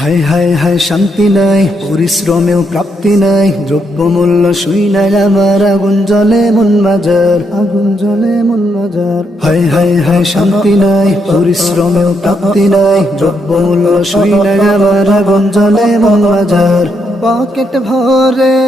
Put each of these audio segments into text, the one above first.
হায় হায় হায় শান্তি নাই, পরিশ্রমেও প্রাপ্তি নাই, দ্রব্যমূল্য শুই নাই আমার আগুন জলে মন বাজার আগুন জলে মন বাজার হায় হায় হায় শান্তি নাই, পরিশ্রমেও প্রাপ্তি নাই, দ্রব্যমূল্য শুই নাই আমার আগুন জলে মন বাজার পকেট ভরে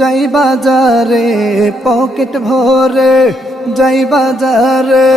যাই বাজারে, পকেট ভরে যাই বাজারে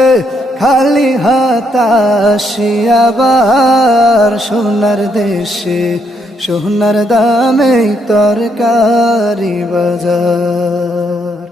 খালি হাতাশি আবার সোনার দেশে, সোনার দামে তরকারি বাজার।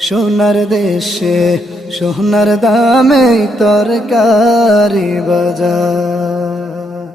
সোনার দেশে, সোনার দামে তরকারি বাজার।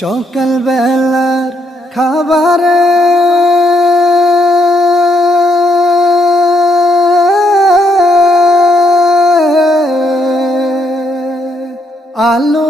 সকাল বেলার খাবারে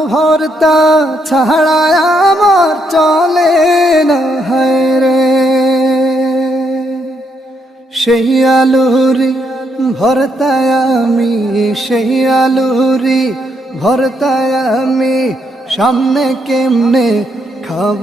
ভর্তা ছাড়া আমার চলে না হয় রে। সেই আলুরি ভরতায় আমি, সেই আলুরি ভরতায় আমি, সামনে কেমনে খাব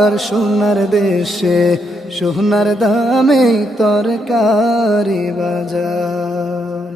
আর সোনার দেশে, সোনার দামে তরকারি বাজার।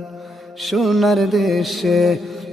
সোনার দেশে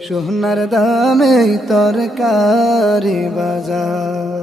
সোনার দামে তরকারি বাজার।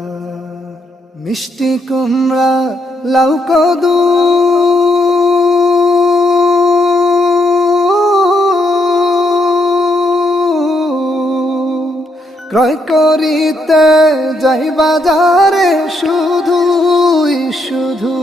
মিষ্টি কুমড়া, লাউ কদু। ক্রয় করিতে যাই বাজারে শুধুই শুধু।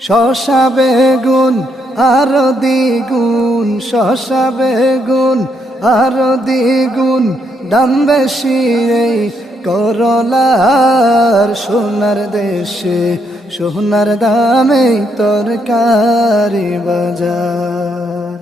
শশা, বেগুন আর দ্বিগুণ, শশা বেগুন, আর দ্বিগুণ, দাম বেশি এই করলার সোনার দেশে, সোনার দামে তরকারি বাজার।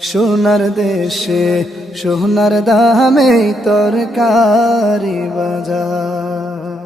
সোনার দেশে, সোনার দামে তরকারি বাজার।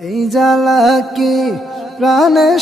এই জ্বালা কি প্রাণে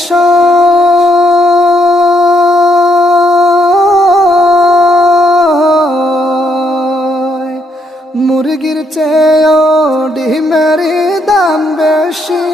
দাম বেশি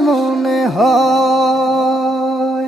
মনে হয়।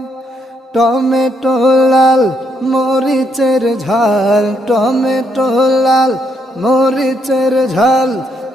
টমেটো লাল, মরিচের ঝাল, টমেটো লাল, মরিচের ঝাল,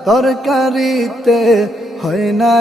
তরকারিতে হয় না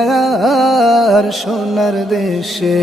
আর সোনার দেশে,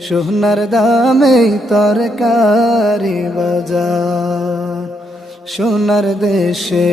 সোনার দামে তরকারি বাজার। সোনার দেশে,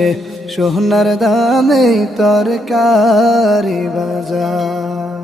সোনার দামে তরকারি বাজার।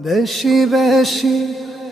বেশি বেশি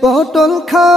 পটল খা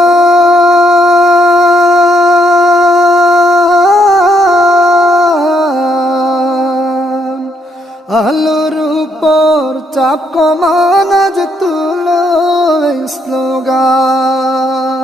আলুর উপর চাপ কমান আজ তুলো স্লোগান।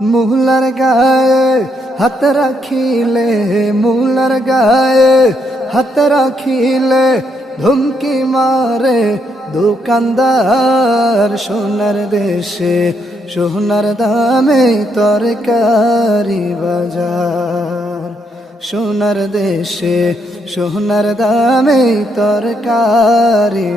মুলার গায়ে হাত রাখিলে, মুলার গায়ে হাত রাখিলে, ধুমকি মারে দোকানদার। সোনার দেশে, সোনার দামে তরকারি বাজার। সোনার দেশে, সোনার দামে তরকারি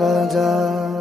বাজার।